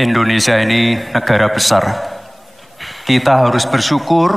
Indonesia ini negara besar. Kita harus bersyukur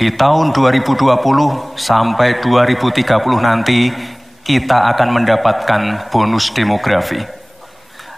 di tahun 2020 sampai 2030 nanti kita akan mendapatkan bonus demografi.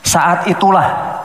Saat itulah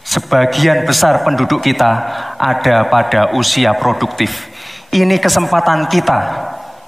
sebagian besar penduduk kita ada pada usia produktif. Ini kesempatan kita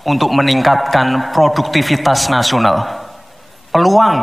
untuk meningkatkan produktivitas nasional. Peluang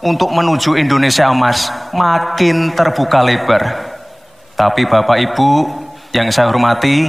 untuk menuju Indonesia emas makin terbuka lebar. Tapi Bapak Ibu yang saya hormati,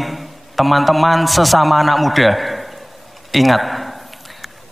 teman-teman sesama anak muda, ingat,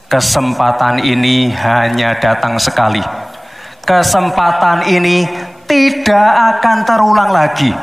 kesempatan ini hanya datang sekali. Kesempatan ini tidak akan terulang lagi.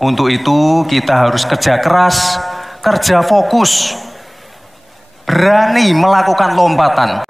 Untuk itu kita harus kerja keras, kerja fokus, berani melakukan lompatan.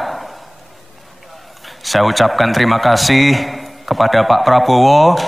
Saya ucapkan terima kasih kepada Pak Prabowo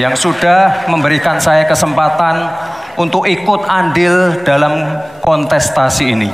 yang sudah memberikan saya kesempatan untuk ikut andil dalam kontestasi ini.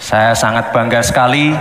Saya sangat bangga sekali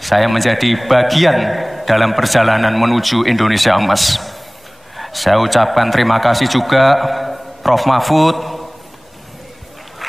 saya menjadi bagian dalam perjalanan menuju Indonesia Emas. Saya ucapkan terima kasih juga Prof. Mahfud,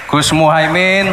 Gus Muhaimin,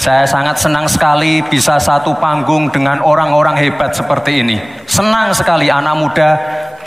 saya sangat senang sekali bisa satu panggung dengan orang-orang hebat seperti ini. Senang sekali anak muda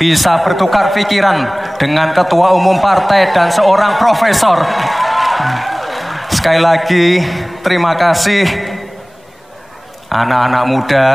bisa bertukar pikiran dengan ketua umum partai dan seorang profesor. Sekali lagi, terima kasih anak-anak muda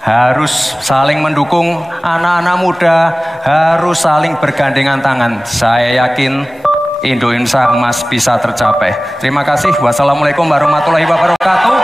harus saling mendukung, anak-anak muda harus saling bergandengan tangan. Saya yakin Indonesia emas bisa tercapai. Terima kasih. Wassalamualaikum warahmatullahi wabarakatuh.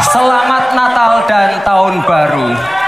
Selamat Natal dan Tahun Baru.